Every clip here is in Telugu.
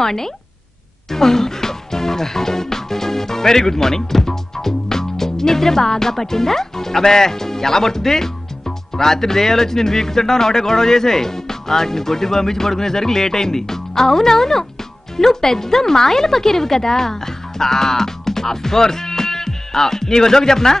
మార్నింగ్ వెరీ గుడ్ మార్నింగ్ నిద్ర బాగా పట్టిందా? అబే ఎలా పడుతుంది? రాత్రి దేయాలు వచ్చి నేను వీక్ తింటాను ఒకటే గొడవ చేసే. వాటిని కొట్టి పంపించి పడుకునేసరికి లేట్ అయింది. అవునవును. నువ్వు పెద్ద మాయల పకిరివి కదా. కోర్స్ నీకు జోక్ చెప్పనా?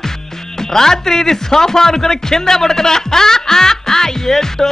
రాత్రి ఇది సోఫా అనుకుని కింద పడుకున్నా. ఏంటో.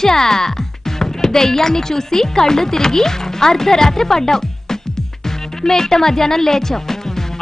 చా దెయ్యాన్ని చూసి కళ్ళు తిరిగి అర్ధరాత్రి పడ్డావు. మెట్ట మధ్యాహ్నం లేచావు.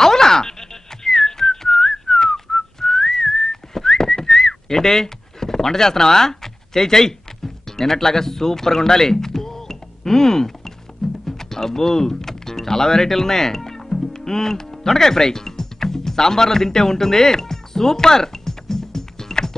అవునా? ఏంటి? వంట చేస్తున్నావా? చెయ్యి చెయ్యి. నిన్నట్లాగా సూపర్గా ఉండాలి. మ్మ్. అబ్బో చాలా వెరైటీలు ఉన్నాయి. మ్మ్, దొండకాయ ఫ్రై. సాంబార్లో తింటే ఉంటుంది. సూపర్.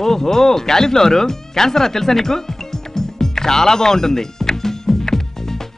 ఓహో క్యాలీఫ్లవరు. క్యాన్సరా తెలుసా నీకు? చాలా బాగుంటుంది.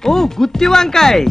ఓ గుత్తి వంకాయ్.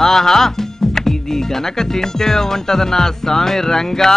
ఆహా ఇది గనక తింటే ఉంటది నా స్వామి రంగా.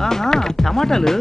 ఆహా టమాటాలు.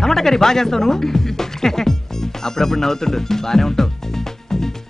టమాటా కర్రీ బాగా చేస్తావు నువ్వు? అప్పుడప్పుడు నవ్వుతుండు బానే ఉంటావు.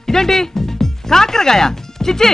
ఇదేంటి? కాకరకాయ. చిచ్చి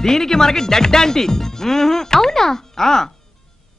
దీనికి మనకి డెడ్ ఆంటీ. మ్మ్హ్. అవునా? ఆ.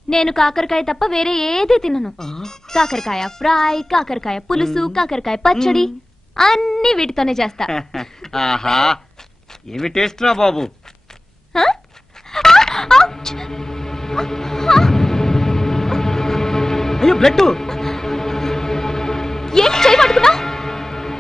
నేను కాకరకాయ తప్ప వేరే ఏది తినను. కాకరకాయ ఫ్రై కాకరకాయ పులుసు కాకరకాయ పచ్చడి అన్ని వీటితోనే చేస్తా. ఆహా ఏమి టేస్ట్ రా బాబు! అయ్యో బ్లడ్. ఏంటి చేయి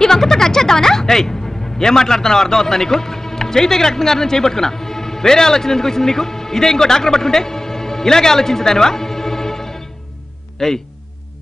ఈ వంకతో టచ్ చేద్దామనా? ఏయ్ ఏం మాట్లాడుతున్నావు అర్థం అవుతుందా నీకు? చేయి దగ్గర రక్తం కారణం చేయి పట్టుకున్నా. వేరే ఆలోచన ఎందుకు వచ్చింది నీకు? ఇదే ఇంకో డాక్టర్ పట్టుకుంటే? ఇలాగే ఆలోచించదానివా? ఏయ్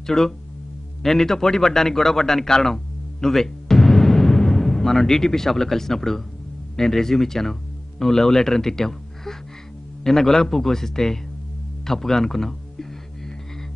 చూడు నేను నీతో పోటీ పడ్డానికి గొడవ పడ్డానికి కారణం నువ్వే. మనం డిటిపి షాప్లో కలిసినప్పుడు నేను రెజ్యూమ్ ఇచ్చాను నువ్వు లవ్ లెటర్ అని తిట్టావు. నిన్న గులాబీ పువ్వు కోసిస్తే తప్పుగా అనుకున్నావు.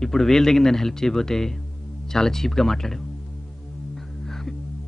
ఇప్పుడు వేలు దగ్గర నేను హెల్ప్ చేయబోతే చాలా చీప్గా మాట్లాడావు.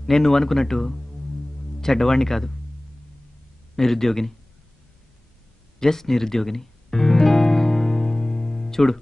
నేను నువ్వు అనుకున్నట్టు చెడ్డవాణ్ణి కాదు నిరుద్యోగిని. జస్ట్ నిరుద్యోగిని. చూడు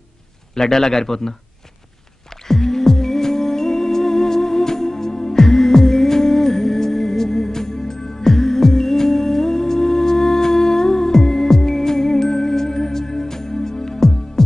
లడ్డు ఎలా గారిపోతుందో.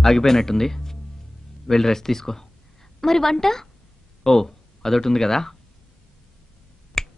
ఆగిపోయినట్టుంది. వెళ్ళి రెస్ట్ తీసుకో. మరి వంట? ఓ అదొకటి ఉంది కదా.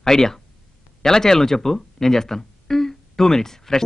ఐడియా. ఎలా చేయాలి నువ్వు చెప్పు నేను చేస్తాను. Two minutes fresh.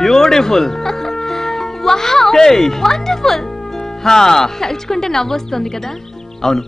Beautiful wow Hey. Wonderful హా తలుచుకుంటే నవ్వొస్తుంది కదా? అవును.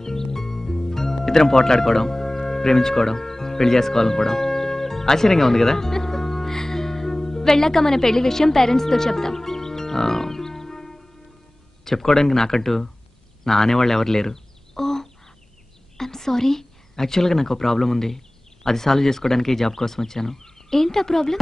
ఇద్దరం పోట్లాడుకోవడం ప్రేమించుకోవడం పెళ్ళి చేసుకోవాలనుకోవడం ఆశ్చర్యంగా ఉంది కదా? వెళ్ళాక మన పెళ్ళి విషయం పేరెంట్స్తో చెప్తాం. ఆ, చెప్పుకోవడానికి నాకంటూ నా అనేవాళ్ళు ఎవరు లేరు. ఓ ఐమ్ సారీ యాక్చువల్గా నాకు ప్రాబ్లం ఉంది. అది సాల్వ్ చేసుకోవడానికి ఈ జాబ్ కోసం వచ్చాను. ఏంటా ప్రాబ్లం?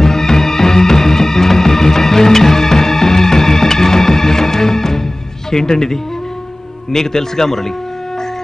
ఏంటండి ఇది నీకు తెలుసుగా మురళి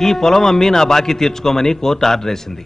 ఈ పొలం అమ్మి నా బాకీ తీర్చుకోమని కోర్టు ఆర్డర్ వేసింది.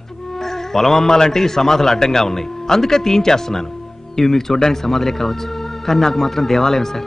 పొలం అమ్మాలంటే ఈ సమాధులు అడ్డంగా ఉన్నాయి. అందుకే తీయించేస్తున్నాను. ఇవి మీకు చూడడానికి సమాధులే కావచ్చు కానీ నాకు మాత్రం దేవాలయం సార్.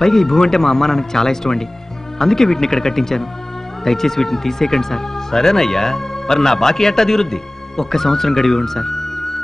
పైగా ఈ భూమి అంటే మా అమ్మ నాకు చాలా ఇష్టం అండి. అందుకే వీటిని ఇక్కడ కట్టించాను. దయచేసి వీటిని తీసేయకండి సార్. సరేనయ్యా మరి నా బాకీ ఎట్టా తీరుద్ది? ఒక్క సంవత్సరం గడివి ఇవ్వండి సార్.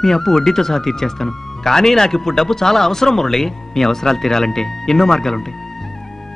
మీ అప్పు వడ్డీతో సహా తీర్చేస్తాను. కానీ నాకు ఇప్పుడు డబ్బు చాలా అవసరం మురళి. మీ అవసరాలు తీరాలంటే ఎన్నో మార్గాలు ఉంటాయి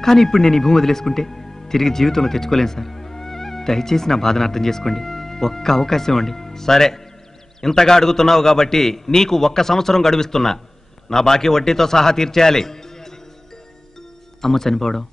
కానీ ఇప్పుడు నేను ఈ భూమి వదిలేసుకుంటే తిరిగి జీవితంలో తెచ్చుకోలేను సార్. దయచేసి నా బాధను అర్థం చేసుకోండి. ఒక్క అవకాశం అండి సరే. ఇంతగా అడుగుతున్నావు కాబట్టి నీకు ఒక్క సంవత్సరం గడువిస్తున్నా. నా బాకీ వడ్డీతో సహా తీర్చేయాలి. అమ్మ చనిపోవడం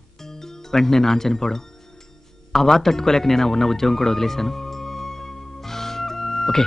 వెంటనే నాన్న చనిపోవడం ఆ బాధ తట్టుకోలేక నేను ఉన్న ఉద్యోగం కూడా వదిలేశాను. ఓకే.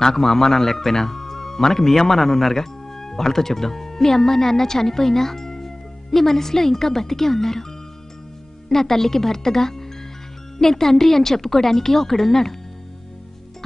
నాకు మా అమ్మ నాన్న లేకపోయినా మనకి మీ అమ్మ నాన్న ఉన్నారుగా వాళ్ళతో చెప్దాం. మీ అమ్మ నాన్న చనిపోయినా నీ మనసులో ఇంకా బతికే ఉన్నారు. నా తల్లికి భర్తగా నేను తండ్రి అని చెప్పుకోవడానికి ఒకడున్నాడు.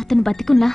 అతను బతికున్నా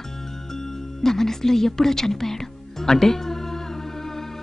నా మనసులో ఎప్పుడో చనిపోయాడు. అంటే?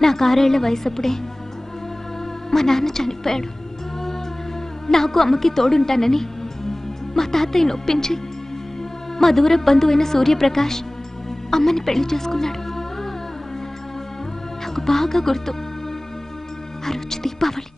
నాకు ఆరేళ్ళ వయసప్పుడే మా నాన్న చనిపోయాడు. నాకు అమ్మకి తోడుంటానని మా తాతయ్య నొప్పించి మా దూర బంధువైన సూర్యప్రకాష్ అమ్మని పెళ్ళి చేసుకున్నాడు. నాకు బాగా గుర్తు. ఆ రోజు దీపావళి.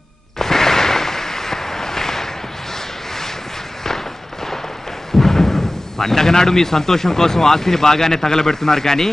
పండగ నాడు మీ సంతోషం కోసం ఆస్తిని బాగానే తగలబెడుతున్నారు కానీ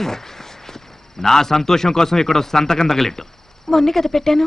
నా సంతోషం కోసం ఇక్కడ ఓ సంతకం తగలెట్టు. మొన్నే కదా పెట్టాను.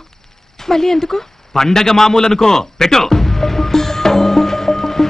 మళ్ళీ ఎందుకు? పండగ మామూలు అనుకో పెట్టు.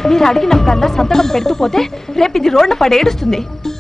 మీరు అడిగినప్పుడల్లా సంతకం పెడుతూ పోతే రేపు ఇది రోడ్న పడేడుస్తుంది.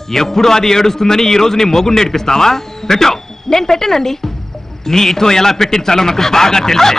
ఎప్పుడు అది ఏడుస్తుందని ఈ రోజు నీ మొగుడు నేర్పిస్తావా? పెట్టు. నేను పెట్టానండి. నీతో ఎలా పెట్టించాలో నాకు బాగా తెలుసు.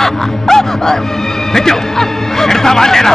పెట్టు. పెడతావా లేదా?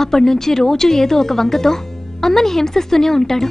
అప్పటి నుంచి రోజు ఏదో ఒక వంకతో అమ్మని హింసిస్తూనే ఉంటాడు.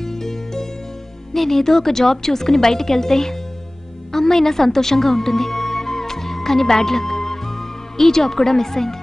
నేనేదో ఒక జాబ్ చూసుకుని బయటికి వెళ్తే అమ్మైనా సంతోషంగా ఉంటుంది. కానీ బ్యాడ్ లక్. ఈ జాబ్ కూడా మిస్ అయింది.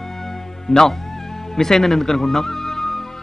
నో మిస్ అయిందని ఎందుకు అనుకుంటున్నావు?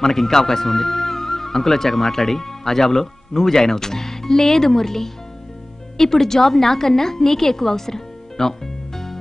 మనకి ఇంకా అవకాశం ఉంది. అంకుల్ వచ్చాక మాట్లాడి ఆ జాబ్లో నువ్వు జాయిన్ అవుతుంది లేదు మురళి. ఇప్పుడు జాబ్ నాకన్నా నీకే ఎక్కువ అవసరం. నో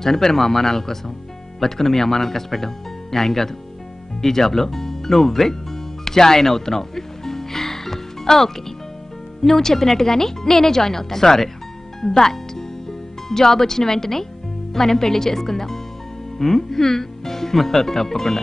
చనిపోయిన మా అమ్మా నాన్నల కోసం బతుకున్న మీ అమ్మా నాన్న కష్టపడ్డాం న్యాయం కాదు. ఈ జాబ్లో నువ్వే జాయిన్ అవుతున్నావు. ఓకే. నువ్వు చెప్పినట్టుగానే నేనే జాయిన్ అవుతాను. సరే. బట్ జాబ్ వచ్చిన వెంటనే మనం పెళ్ళి చేసుకుందాం? హ్మ్. తప్పకుండా.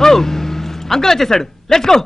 ఓ అంకుల్ వచ్చేసాడు. Let's go?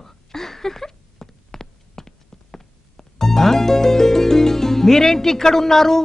మీరేంటి ఇక్కడ ఉన్నారు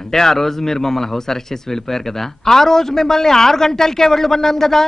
అంటే ఆ రోజు మీరు మమ్మల్ని హౌస్ అరెస్ట్ చేసి వెళ్ళిపోయారు కదా? ఆ రోజు మిమ్మల్ని ఆరు గంటలకే వెళ్ళమన్నాను కదా?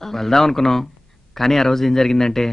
వెళ్దాం అనుకున్నాం. కానీ ఆ రోజు ఏం జరిగిందంటే?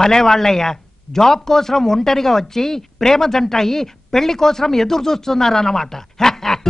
భలే వాళ్ళయ్యా జాబ్ కోసం ఒంటరిగా వచ్చి ప్రేమ జంటాయి పెళ్ళి కోసం ఎదురు చూస్తున్నారన్నమాట.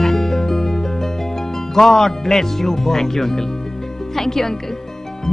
God bless you thank you uncle thank you uncle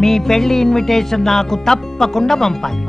మీ పెళ్ళి ఇన్విటేషన్ నాకు తప్పకుండా పంపాలి.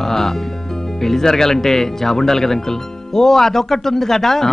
పెళ్ళి జరగాలంటే జాబ్ ఉండాలి కదా అంకుల్ ఓ అదొకటి ఉంది కదా.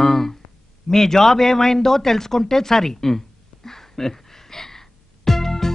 మీ జాబ్ ఏమైందో తెలుసుకుంటే సరి.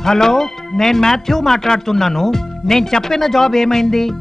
హలో నేను మాథ్యూ మాట్లాడుతున్నాను. నేను చెప్పిన జాబ్ ఏమైంది?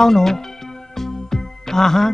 అవును. ఆహా.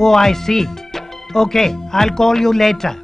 ఓ I see. Okay I'll call you later.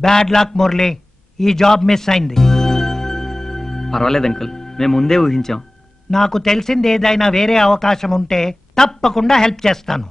Bad luck Murali. ఈ జాబ్ మిస్ అయింది. పర్వాలేదు అంకుల్. మేము ముందే ఊహించాం. నాకు తెలిసింది ఏదైనా వేరే అవకాశం ఉంటే తప్పకుండా హెల్ప్ చేస్తాను.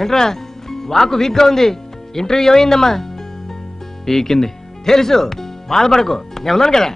ఏంట్రా? వాకు వీక్గా ఉంది. ఇంటర్వ్యూ ఏమైందమ్మా? పీకింది తెలుసు. బాధపడకు. నేను ఉన్నాను కదా?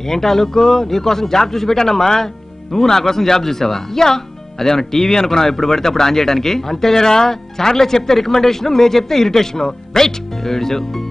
ఏంటా లుక్ నీకోసం జాబ్ చూసి పెట్టానమ్మా. నువ్వు నా కోసం జాబ్ చూసావా? యా. అదేమన్నా టీవీ అనుకున్నావు ఎప్పుడు పడితే అప్పుడు ఆన్ చేయడానికి అంతేలేరా. చార్లే చెప్తే రికమెండేషన్ మేము చెప్తే ఇరిటేషన్. వెయిట్. ఏడుచు.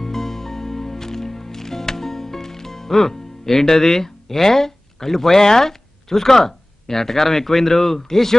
ఏంటది? ఏ? కళ్ళు పోయాయా? చూసుకో. ఎటకారం ఎక్కువైంది రో. తీసి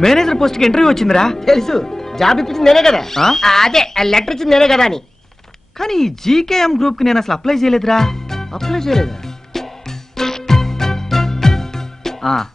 మేనేజర్ పోస్ట్కి ఇంటర్వ్యూ వచ్చిందిరా. తెలుసు. జాబ్ ఇప్పించింది నేనే కదా. ఆ? అదే లెటర్ ఇచ్చింది నేనే కదా అని. కానీ జీకేఎం గ్రూప్కి నేను అసలు అప్లై చేయలేదురా. అప్లై చేయలేదా? ఆ,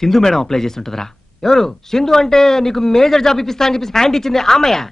సింధు మేడం అప్లై చేసి ఉంటుందిరా ఎవరు? సింధు అంటే నీకు మేజర్ జాబ్ ఇప్పిస్తా అని చెప్పేసి హ్యాండ్ ఇచ్చింది ఆమెయ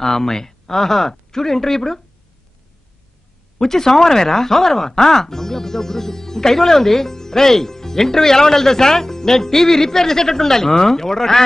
ఆ అమ్మాయి. ఆహా చూడు ఇంటర్వ్యూ ఇప్పుడు. వచ్చే సోమవారమేరా? సోమవారమా? ఆ, మంగళ బుధ గురు శు- ఇంకా ఐదు రోజులే ఉంది. రేయ్ ఇంటర్వ్యూ ఎలా ఉండాలి తెలుసా? నేను టీవీ రిపేర్ చేసేటట్టు ఉండాలి. ఆ? ఆ.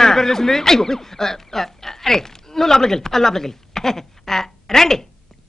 అయ్యో, ఆ, ఆ, అరే నువ్వు లోపలికి వెళ్ళి. ఆ, లోపలికి వెళ్ళి. ఆ, రండి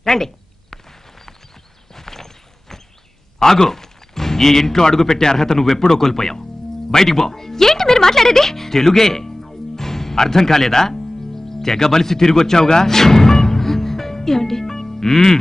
రండి. ఆగు. ఈ ఇంట్లో అడుగు పెట్టే అర్హత నువ్వెప్పుడో కోల్పోయావు. బయటికి పో. ఏంటి మీరు మాట్లాడేది? తెలుగే. అర్థం కాలేదా? తెగ బలిసి తిరిగొచ్చావుగా. ఏమండి? మ్మ్.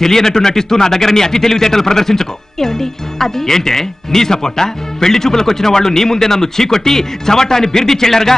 తెలియనట్టు నటిస్తూ నా దగ్గర నీ అతి తెలివితేటలు ప్రదర్శించుకో. ఏమండి అది? ఏంటే? నీ సపోర్టా? పెళ్ళి చూపులకు వచ్చిన వాళ్ళు నీ ముందే నన్ను చీకొట్టి చవటాన్ని బిర్ది చెల్లారుగా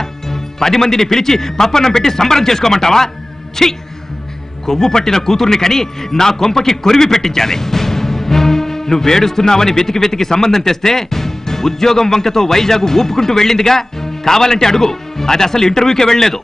పది మందిని పిలిచి పప్పన్నం పెట్టి సంబరం చేసుకోమంటావా? ఛీ! కొవ్వు పట్టిన కూతుర్ని కని నా కొంపకి కొరివి పెట్టించావే. నువ్వేడుస్తున్నావని వెతికి వెతికి సంబంధం తెస్తే ఉద్యోగం వంకతో వైజాగ్ ఊపుకుంటూ వెళ్ళిందిగా? కావాలంటే అడుగు. అది అసలు ఇంటర్వ్యూకే వెళ్ళలేదు.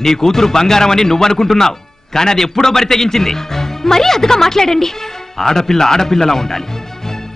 నీ కూతురు బంగారం అని నువ్వనుకుంటున్నావు. కానీ అది ఎప్పుడో బరి తెగించింది మరీ అదుగా మాట్లాడండి. ఆడపిల్ల ఆడపిల్లలా ఉండాలి.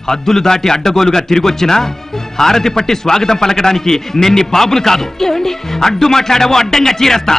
హద్దులు దాటి అడ్డగోలుగా తిరిగొచ్చినా హారతి పట్టి స్వాగతం పలకడానికి నేను నీ బాబును కాదు. ఏమండి? అడ్డు మాట్లాడావో అడ్డంగా చీరేస్తా.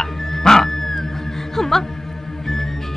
ఆ, అమ్మా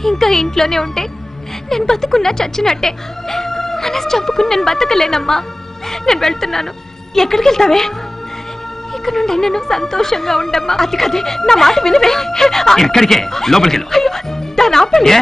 ఇంకా ఇంట్లోనే ఉంటే నేను బతుకున్నా చచ్చినట్టే. మనసు చంపుకుని నేను బతకలేనమ్మా. నేను వెళ్తున్నాను. ఎక్కడికి వెళ్తావే? ఇక నుండి నేను సంతోషంగా ఉండమ్మా. అది కదే నా మాట వినవే. ఎక్కడికే? లోపలికి వెళ్ళు అయ్యో దాని ఆపండి. ఏ?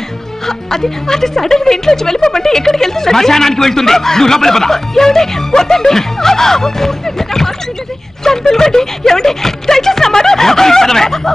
అది అది సడన్గా ఇంట్లోంచి వెళ్ళిపోమంటే ఎక్కడికి వెళ్తుంది శ్మశానానికి వెళ్తుంది నువ్వు లోపలికి పద ఏమండి వద్దండి పిలవండి ఏమండి దయచేసి నా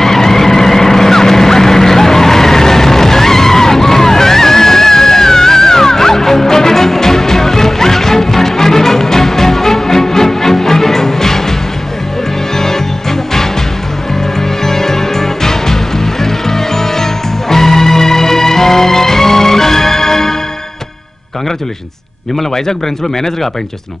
కంగ్రాచులేషన్స్ మిమ్మల్ని వైజాగ్ బ్రాంచ్లో మేనేజర్గా అపాయింట్ చేస్తున్నాం.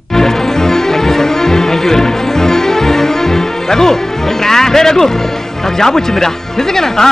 రఘు! రే రఘు! నాకు జాబ్ వచ్చిందిరా. నిజంగానా? ఆ,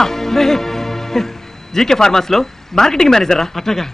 జీకే ఫార్మాస్లో మార్కెటింగ్ మేనేజర్ రా. అట్టగా.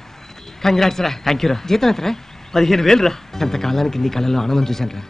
కంగ్రాట్స్ రా. థ్యాంక్ యూ రా. జీతం ఎంతరా? పదిహేను వేలు రా. ఎంతకాలానికి నీ కళ్ళలో ఆనందం చూశాను రా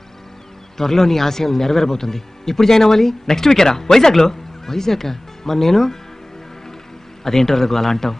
త్వరలో నీ ఆశయం నెరవేరబోతుంది. ఇప్పుడు జాయిన్ అవ్వాలి? నెక్స్ట్ వీకే రా. వైజాగ్లో. వైజాగ్ మరి నేను? అదేంటో రఘు అలా అంటావు?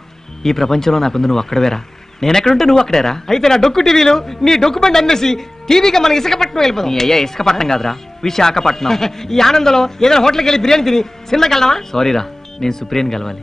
ఈ ప్రపంచంలో నాకుంది నువ్వు అక్కడవేరా. నేను ఎక్కడుంటే నువ్వు అక్కడేరా. అయితే నా డొక్కు టీవీలు నీ డొక్కు బండి అమ్మేసి టీవీగా మన ఇసుకపట్నం నీ వెళ్ళిపోదాం అయ్యా ఇసుకపట్నం కాదురా. విశాఖపట్నం. ఈ ఆనందంలో ఏదైనా హోటల్కి వెళ్ళి బిర్యానీ తిని సినిమాకి వెళ్దామా సారీ రా నేను సుప్రియని కలవాలి.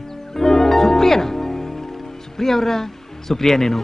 సుప్రియనా? సుప్రియ ఎవరా సుప్రియ నేను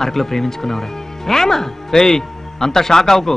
అరకులో ప్రేమించుకున్నావురా. ప్రేమ అంత షాక్ అవ్వకు.